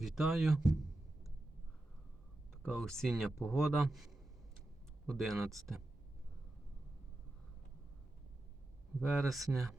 Вітаю. Така осіння погода. 11 вересня.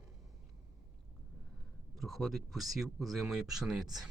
Проходить посів озимої пшениці.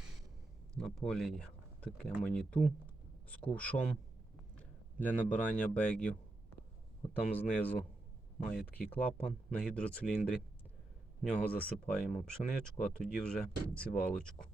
На полі є таке маніту з ковшом для набирання бегів. Отам знизу має такий клапан на гідроциліндрі. В нього засипаємо пшеничку, а тоді вже сівалочку.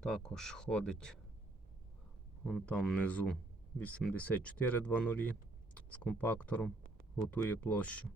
Також ходить вон там внизу 8420 з компактором, готує площу.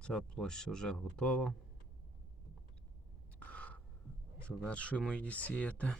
Ця площа вже готова. Завершуємо її сіяти.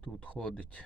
Тут ходить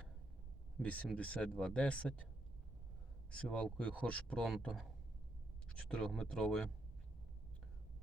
8210 сівалкою Хорш Пронто 4-метровою.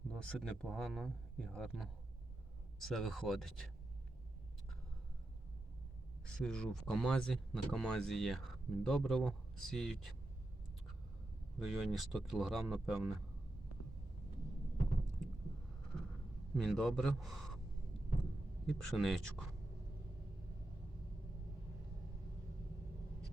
Досить непогано і гарно все виходить. Сижу в Камазі. На Камазі є добриво, сіють в районі 100 кг, напевне. Міндобрив і пшеничку.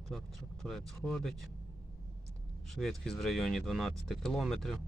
Так, тракторець ходить. Швидкість в районі 12 кілометрів.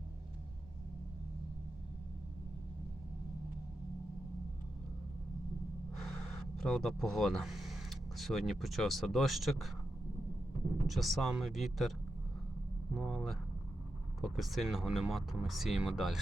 Правда, погода. Сьогодні почався дощик часами, вітер. Ну, але поки сильного нема, то ми сіємо далі.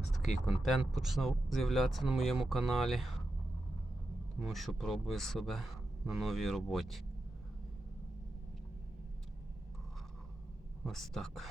Ось такий контент почав з'являтися на моєму каналі, тому що пробую себе на новій роботі. Ось так.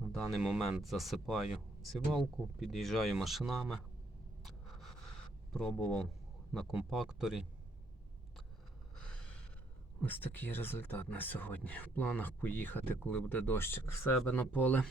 На даний момент засипаю сівалку, під'їжджаю машинами. Пробував на компакторі. Ось такий результат на сьогодні. В планах поїхати, коли буде дощик в себе на поле.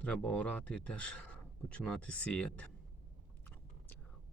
Треба орати і теж починати сіяти.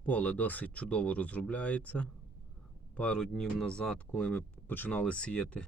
Поле досить чудово розробляється. Пару днів назад, коли ми починали сіяти,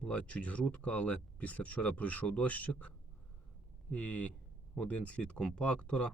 була чуть грудка, але після вчора прийшов дощик і один слід компактора.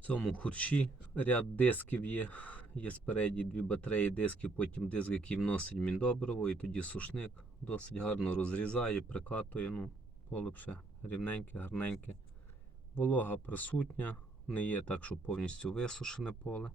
В цьому хурші ряд дисків є. Є спереді дві батареї дисків, потім диск, який вносить міндобриво, і тоді сушник досить гарно розрізає, прикатує. Ну, поле все рівненьке, гарненьке. Волога присутня, не є так, що повністю висушене поле.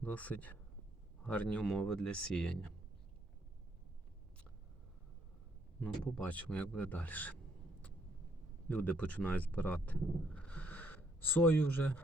Досить гарні умови для сіяння. Ну, побачимо, як буде далі. Люди починають збирати сою вже.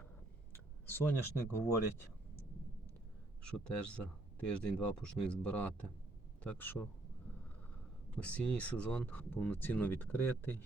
Соняшник говорять, що теж за тиждень-два почнуть збирати. Так що осінній сезон повноцінно відкритий,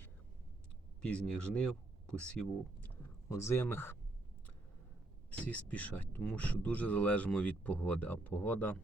пізніх жнив, посіву озимих. Всі спішать, тому що дуже залежимо від погоди, а погода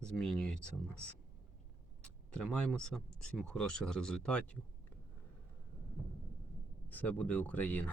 змінюється в нас. Тримаємося, всім хороших результатів. Все буде Україна.